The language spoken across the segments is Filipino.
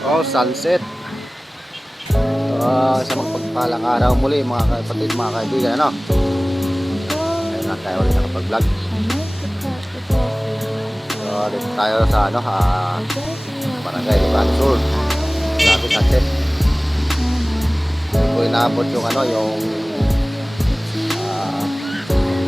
Oh, sunset. Uh, sa magpagpalang araw muli mga kapatid, mga kaibigan, ano? Ayun na tayo ulit nakapag-vlog. So, dito tayo sa ano, ah, Barangay Liban Sur. Grabe sunset. Hindi ko inaabot yung ano, yung ah,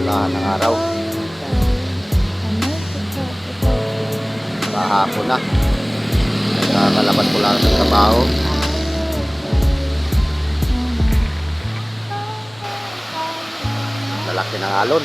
lahat ng araw. Kahapon na. Nagkakalaban ko lang sa trabaho. Lalaki ng alon.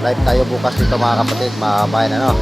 Live tayo bukas dito mga kapatid, mga bayan ano.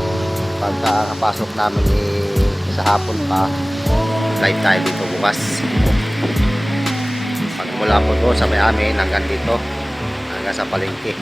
Pagka kapasok namin eh, sa hapon pa, live tayo dito bukas. Magmula po doon sa may amin hanggang dito, hanggang sa palengke.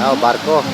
Ah, barko.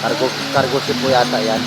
Cargo, cargo ship po yata yan.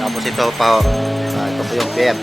Tapos ito pa, ah, ito po yung beer.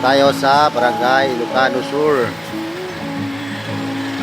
Tayo sa Barangay Lucano Sur.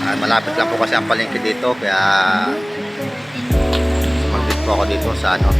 Ah, malapit lang po kasi ang palengke dito kaya mag po ako dito sa ano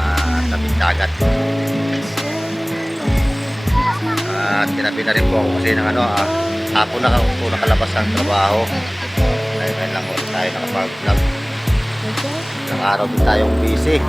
ah, tabing dagat. At tinabi na rin po ako kasi ng ano ah, hapon na po nakalabas ng trabaho. Dahil ngayon lang ulit tayo nakapag-vlog. Ilang araw din tayong busy.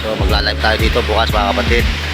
So magla-live tayo dito bukas mga kapatid.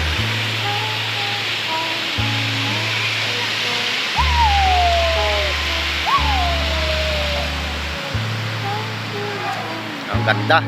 Ganda.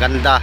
Ganda.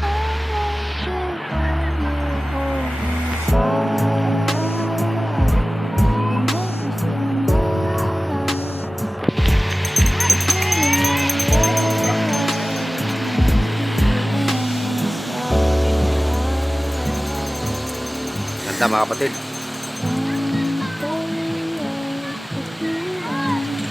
Ganda mga kapatid.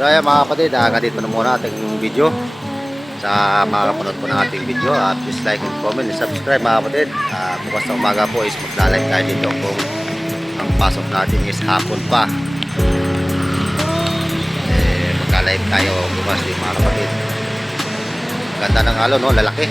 So ayan mga kapatid, hanggang dito na muna ating video. Sa mga kapanood po ng ating video, uh, please like and comment and subscribe mga kapatid. Uh, bukas na umaga po is maglalike tayo dito kung ang pasok natin is hapon pa. Eh, magka-live tayo bukas din mga kapatid. Ganda ng alon, no? lalaki.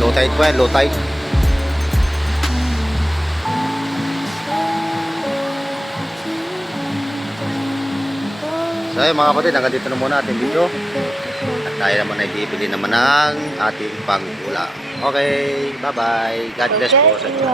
Low tide po yan, low tide. So ayun mga kapatid, hanggang dito na muna ating video. At tayo naman ay bibili naman ng ating pangula. Okay, bye-bye. God bless po sa inyo.